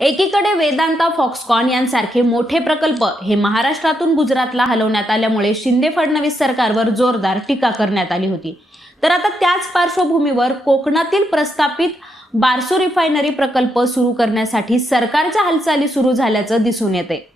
एकीकडे वेदांता फॉक्सकॉन यांसारखे मोठे प्रकल्प हे महाराष्ट्रातून गुजरातला हलवण्यात आल्यामुळे शिंदे फडणवीस सरकारवर जोरदार टीका करण्यात आली होती. तर आता त्याच पार्श्वभूमीवर कोकणातील प्रस्थापित बारसू रिफायनरी प्रकल्प सुरू करण्यासाठी सरकारच्या हालचाली सुरू झाल्याचं दिसून येते.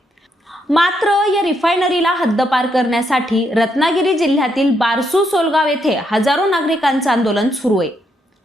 मात्र या रिफायनरीला हद्दपार करण्यासाठी रत्नागिरी जिल्ह्यातील बारसू सोलगाव येथे हजारो नागरिकांचं आंदोलन सुरू आहे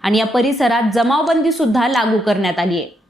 आणि या परिसरात जमावबंदी सुद्धा लागू करण्यात आली आहे.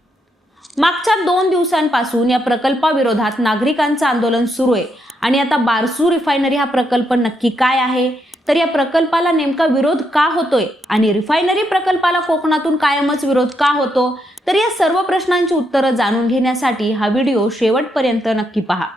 मागच्या दोन दिवसांपासून या प्रकल्पाविरोधात नागरिकांचं आंदोलन सुरू आहे. आणि आता बारसू रिफायनरी हा प्रकल्प नक्की काय आहे? तर या प्रकल्पाला नेमका विरोध का होतोय? आणि रिफायनरी प्रकल्पाला कोकणातून कायमच विरोध का होतो? तर या सर्व प्रश्नांची उत्तरं जाणून घेण्यासाठी हा व्हिडिओ शेवटपर्यंत नक्की पहा.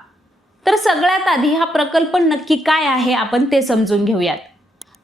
तर सगळ्यात आधी हा प्रकल्प नक्की काय आहे आपण ते समजून घेऊयात.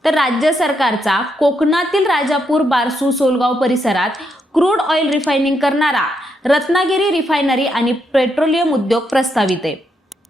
तर राज्य सरकारचा कोकणातील राजापूर बारसू सोलगाव परिसरात क्रूड ऑइल रिफायनिंग करणारा रत्नागिरी रिफायनरी आणि पेट्रोलियम उद्योग प्रस्तावित आहे.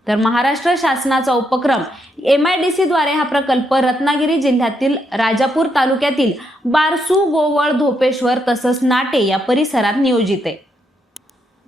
तर महाराष्ट्र शासनाचा उपक्रम एम आय डी सीद्वारे हा प्रकल्प रत्नागिरी जिल्ह्यातील राजापूर तालुक्यातील बारसू गोवळ धोपेश्वर तसंच नाटे या परिसरात नियोजित आहे.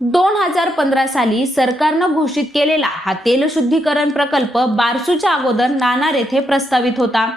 दोन हजार पंधरा साली सरकारनं घोषित केलेला हा तेलशुद्धीकरण प्रकल्प बारसूच्या अगोदर नाणार येथे प्रस्तावित होता.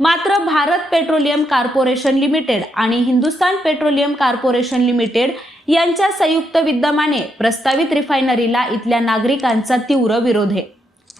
मात्र भारत पेट्रोलियम कॉर्पोरेशन लिमिटेड आणि हिंदुस्तान पेट्रोलियम कॉर्पोरेशन लिमिटेड यांच्या संयुक्त विद्यमाने प्रस्तावित रिफायनरीला इथल्या नागरिकांचा तीव्र विरोध आहे.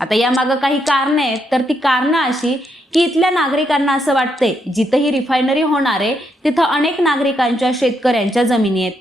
आता यामागं काही कारणं आहेत तर ती कारणं अशी की इथल्या नागरिकांना असं वाटतंय जिथं ही रिफायनरी होणार आहे तिथं अनेक नागरिकांच्या शेतकऱ्यांच्या जमिनी आहेत.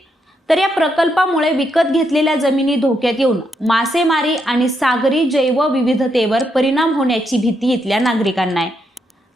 तर या प्रकल्पामुळे विकत घेतलेल्या जमिनी धोक्यात येऊन मासेमारी आणि सागरी जैवविविधतेवर परिणाम होण्याची भीती इथल्या नागरिकांना आहे.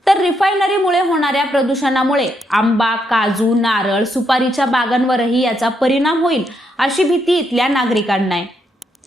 तर रिफायनरीमुळे होणाऱ्या प्रदूषणामुळे आंबा काजू नारळ सुपारीच्या बागांवरही याचा परिणाम होईल अशी भीती इथल्या नागरिकांना आहे.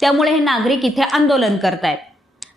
त्यामुळे हे नागरिक इथे आंदोलन करतायत.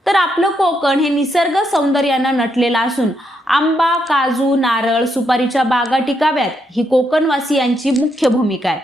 तर आपलं कोकण हे निसर्ग सौंदर्यानं नटलेलं असून आंबा काजू नारळ सुपारीच्या बागा टिकाव्यात ही कोकणवासियांची मुख्य भूमिका आहे.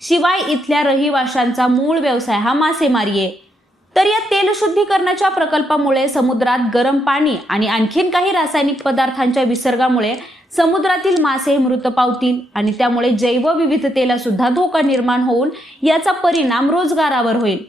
शिवाय इथल्या रहिवाशांचा मूळ व्यवसाय हा मासेमारी आहे. तर या तेलशुद्धीकरणाच्या प्रकल्पामुळे समुद्रात गरम पाणी आणि आणखीन काही रासायनिक पदार्थांच्या विसर्गामुळे समुद्रातील मासे मृत पावतील आणि त्यामुळे जैवविविधतेला सुद्धा धोका निर्माण होऊन याचा परिणाम रोजगारावर होईल.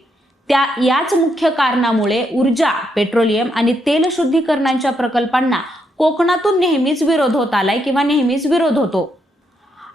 त्या याच मुख्य कारणामुळे ऊर्जा पेट्रोलियम आणि तेलशुद्धीकरणाच्या प्रकल्पांना कोकणातून नेहमीच विरोध होत आलाय किंवा नेहमीच विरोध होतो.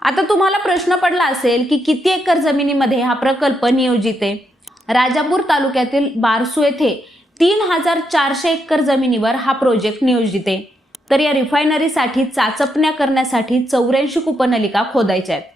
आता तुम्हाला प्रश्न पडला असेल की किती एकर जमिनीमध्ये हा प्रकल्प नियोजित आहे? राजापूर तालुक्यातील बारसू येथे तीन हजार चारशे एकर जमिनीवर हा प्रोजेक्ट नियोजित आहे. तर या रिफायनरीसाठी चाचपण्या करण्यासाठी चौऱ्याऐंशी कूपनलिका खोदायच्या आहेत.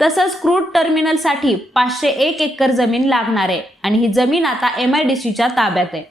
तसंच क्रूड टर्मिनलसाठी पाचशे एक एकर जमीन लागणार आहे आणि ही जमीन आता एम आय डी सीच्या ताब्यात आहे.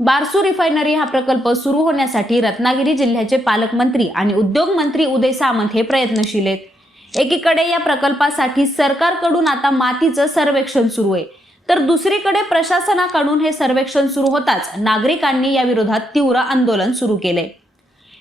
बारसू रिफायनरी हा प्रकल्प सुरू होण्यासाठी रत्नागिरी जिल्ह्याचे पालकमंत्री आणि उद्योग मंत्री उदय सामंत हे प्रयत्नशील आहेत. एकीकडे या प्रकल्पासाठी सरकारकडून आता मातीचं सर्वेक्षण सुरू आहे. तर दुसरीकडे प्रशासनाकडून हे सर्वेक्षण सुरू होताच नागरिकांनी या विरोधात तीव्र आंदोलन सुरू केले.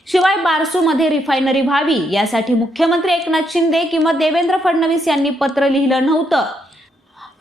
शिवाय बारसूमध्ये रिफायनरी व्हावी यासाठी मुख्यमंत्री एकनाथ शिंदे किंवा देवेंद्र फडणवीस यांनी पत्र लिहिलं नव्हतं.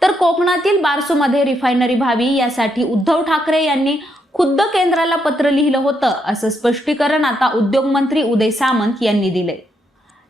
तर कोकणातील बारसूमध्ये रिफायनरी व्हावी यासाठी उद्धव ठाकरे यांनी खुद्द केंद्राला पत्र लिहिलं होतं असं स्पष्टीकरण आता उद्योगमंत्री उदय सामंत यांनी दिले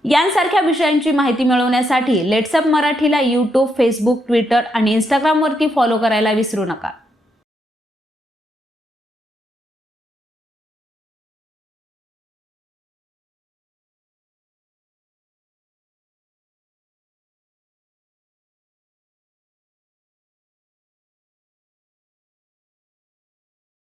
यांसारख्या विषयांची माहिती मिळवण्यासाठी लेट्सअप मराठीला यूट्यूब फेसबुक ट्विटर आणि इंस्टाग्रामवरती फॉलो करायला विसरू नका.